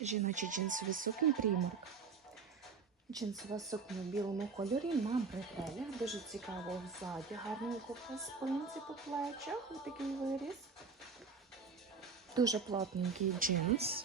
Жіночі джинсові сукні примарк. Джинсова сукня в білому кольорі на бретелях. Дуже цікаво ззаді. Гарненько по спинці, по плечах. Ось такий виріз. Дуже плотненький джинс.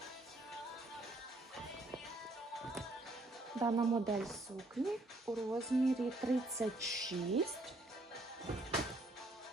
Дана модель сукні у розмірі 36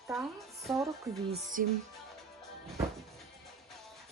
та 48.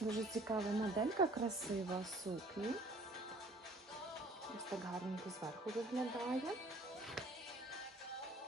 Дуже цікава моделька, красива сукні. Ось так гарненько зверху виглядає.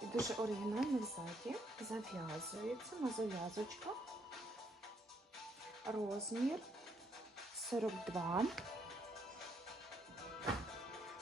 І дуже оригінально ззаді. Зав'язується на зав'язочках. Розмір 42.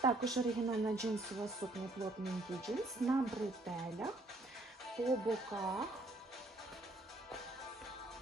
Також оригінальна джинсова сукня, плотненький джинс на бретелях, по боках.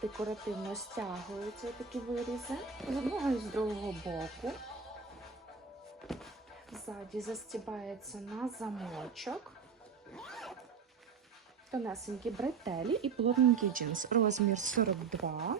Декоративно стягуються такі вирізи з одного і з другого боку. Ззаді застібається на замочок. Тонесенькі бретелі і плотненький джинс. Розмір 42,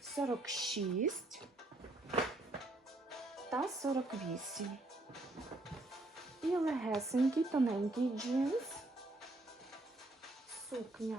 46 та 48. І легесенький тоненький джинс. Сукня.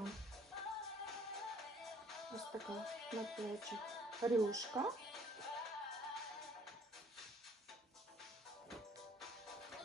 Ось така на плечі рюшка.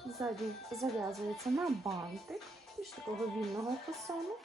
Ззаді зав'язується на бантик, більш такого вільного фасону.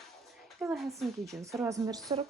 І легесенький джинс. Розмір 40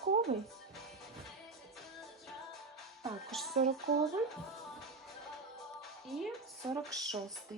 також 40 і 46.